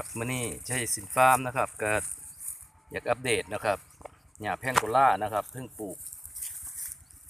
ครับมื่อนี้ใช้สินฟาร์มนะครับก็อยากอัปเดตนะครับหญ้าแพงโกล่านะครับเพิ่งปลูก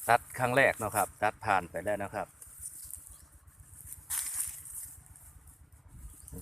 ตัดครั้งแรกนะครับ ตัดผ่านไปแล้วนะครับ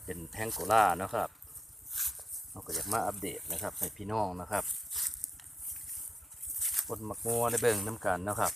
เป็นแพงโกล่านะครับเราก็อยากมาอัปเดตนะครับให้พี่น้องนะครับคนมักงัวได้เบิ่งน้ำกันนะครับ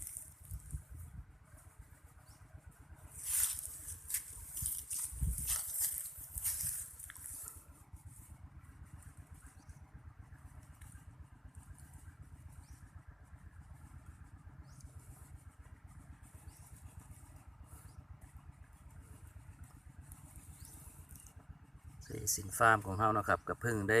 สีสินฟาร์มของเขานะครับก็เพิ่งได้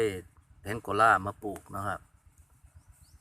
แพงโกล่ามาปลูกนะครับ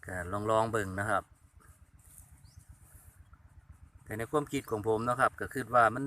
ก็ลองลองเบิ่งนะครับ แต่ในความคิดของผมนะครับ ก็คือว่ามัน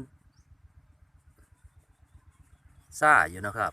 ซ่าอยู่นะครับ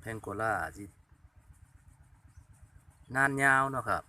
แพงโกล่าที่นานยาวนะครับ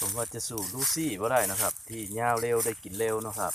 ผมว่าจะสู่ลูซี่ว่าได้นะครับ ที่ยาวเร็วได้กินเร็วนะครับ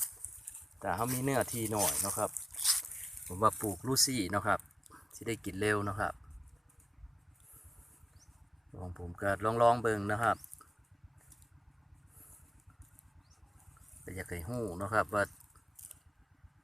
แต่เขามีเนื้อที่หน่อยนะครับ ผมว่าปลูกลูซี่นะครับ ที่ได้กินเร็วนะครับของผมก็ลองลองเบิ่งนะครับแต่อยากให้หู้นะครับว่า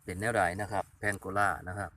เป็นแนวใดนะครับ แพงโกล่านะครับ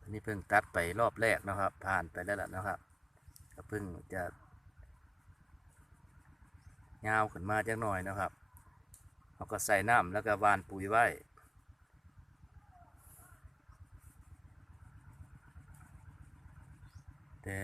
อันนี้เพิ่งตัดไปรอบแรกนะครับ ผ่านไปแล้วล่ะนะครับ ก็เพิ่งจะยาวขึ้นมาจักหน่อยนะครับเราก็ใส่น้ำแล้วก็วานปุ๋ยไว้แต่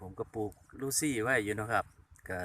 ผมก็ปลูกลูซี่ไว้อยู่นะครับก็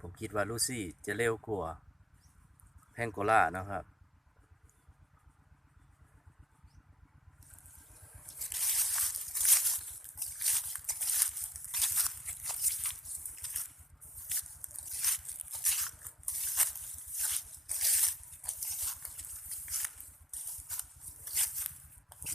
ผมคิดว่าลูซี่จะเร็วกว่าแพงโกล่านะครับ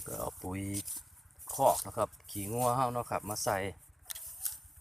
ก็เอาปุ๋ยคอกนะครับ ขี่งัวเฮาเนาะครับ มาใส่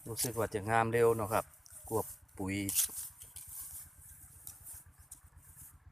รู้สึกว่าจะงามเร็วเนาะครับกวบปุ๋ย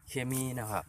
เคมีนะครับ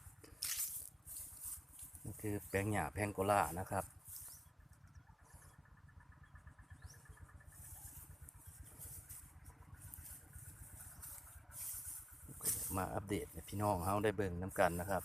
นี่คือแปลงหญ้าแพงโกล่านะครับมาอัปเดตพี่น้องเฮาได้เบิ่งน้ำกันนะครับ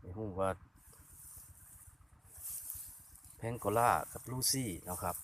ในหูว่า พงโกล่ากับลูซี่นะครับ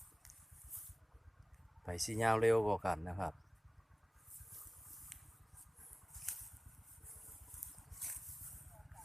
ไปสียาวเร็วกว่ากันนะครับ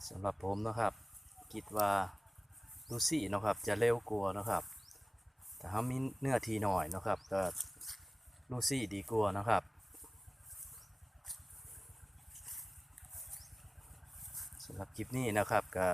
สำหรับผมนะครับ คิดว่าลูซี่นะครับจะเร็วกว่านะครับแต่ถ้ามีเนื้อทีหน่อยนะครับก็ลูซี่ดีกว่านะครับ สำหรับคลิปนี้นะครับก็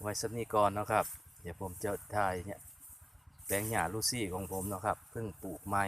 ไว้สักนี้ก่อนนะครับ เดี๋ยวผมจะถ่ายเนี่ยแปลงหญ้าลูซี่ของผมนะครับเพิ่งปลูกใหม่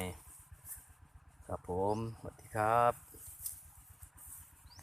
ครับผมสวัสดีครับ